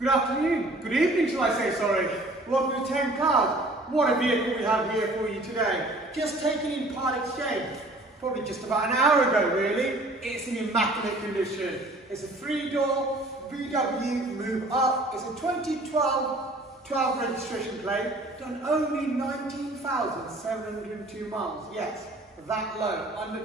Good afternoon, good evening shall I say, sorry. Welcome to Thame Cars. What a vehicle we have here for you today. Just taken in part exchange, probably just about an hour ago really. It's in immaculate condition. It's a three-door VW Move Up. It's a 2012 12 registration plate, done only 19,702 miles. Yes, that low, under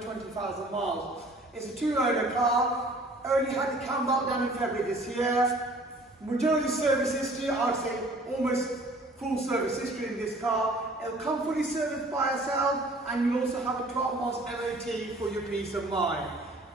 20,000 miles. It's a two-owner car, only had the cambelt down in February this year. Majority service history, I'd say almost full service history in this car. It'll come fully serviced by ourselves and you'll also have a 12 months MOT for your peace of mind.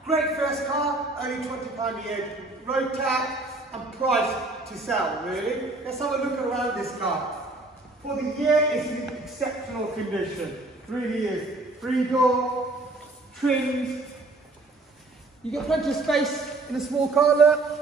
Great first car, only £20 a year road tax and price to sell, really. Let's have a look around this car. For the year, it's in exceptional condition. Really is. Three door, trims. You get plenty of space in a small car, look.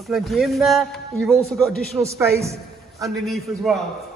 Got plenty in there, and you've also got additional space underneath as well.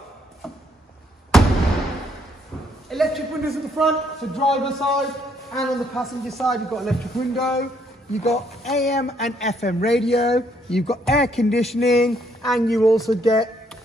Electric windows at the front, so driver side, and on the passenger side you've got electric window. You've got AM and FM radio, you've got air conditioning, and you also get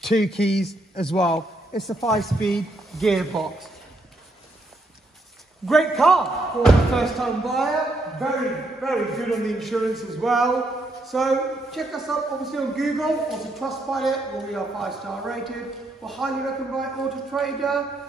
two keys as well. It's a five-speed gearbox. Great car for a first-time buyer. Very, very good on the insurance as well. So check us out obviously on Google, also Trustpilot, where we are five-star rated. We're highly recommended by Auto Trader.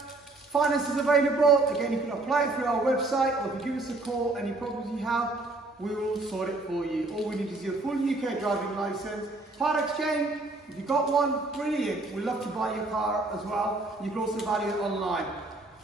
Finance is available. Again, you can apply it through our website or if you give us a call, any problems you have, we will sort it for you. All we need is your full UK driving license. Part exchange, if you got one, brilliant. We'd love to buy your car as well. You can also value it online.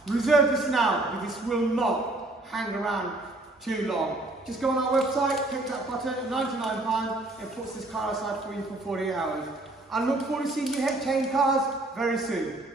Reserve this now because this will not hang around too long. Just go on our website, click that button at £99 and puts this car aside for you for 48 hours. I look forward to seeing you at Thame Cars very soon.